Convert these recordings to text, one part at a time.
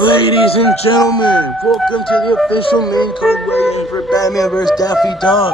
Ladies and gentlemen, welcome to the official main card weigh-in for Batman vs. Daffy Duck.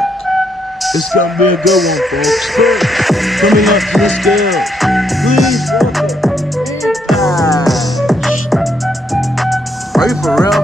It's gonna be a good one, folks. First, coming up to the scale, please welcome Are you for real?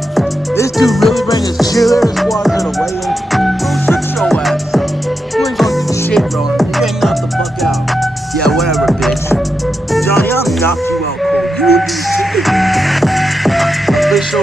This dude really brings his cheerleader squad to the weigh-in. Your ass. You ain't gonna do shit, bro. You can't knock the fuck out. Yeah, whatever, bitch. Johnny, I'll knock you out cold. You will be sick official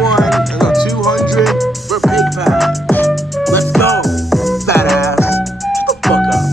one no, 200 for Bash. Let's go, fat ass. Shut the fuck up.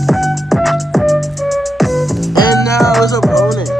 And now his opponent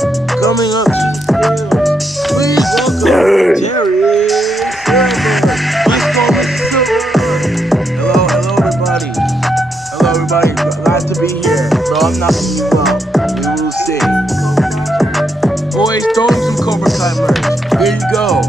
coming up to the scales. Please welcome Terry Let's go, Silver. Hello, hello, everybody. Hello, everybody. Glad to be here. So I'm not you out. We will see. Boys, throw him some Cobra Kai merch. Here you go.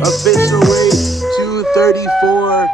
Official weight 234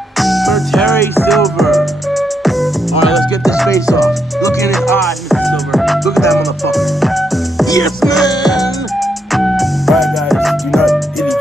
for Terry Silver. Alright, let's get this face off. Look in his eye, Mr. Silver. Look at that motherfucker. Yes, man! Alright guys, do not hit.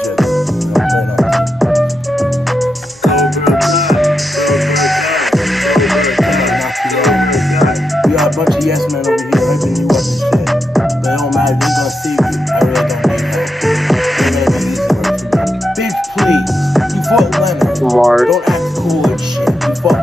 We got a bunch of yes men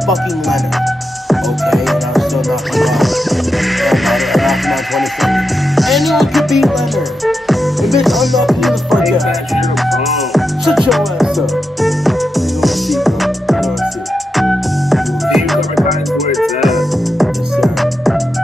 fucking Leonard. Okay, and I'm still not my boss. Don't I knocked him out 20 seconds. Anyone could beat Leonard. And bitch, I'm not gonna fuck out. Shut your ass up. You gonna see, bro. You gonna see.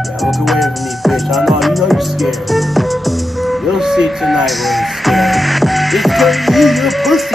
Yeah, look away from me, bitch. I know, you know you're scared. You'll see tonight when you're scared. It's you, you're a pussy.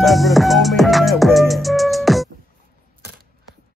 Time for the. Wait,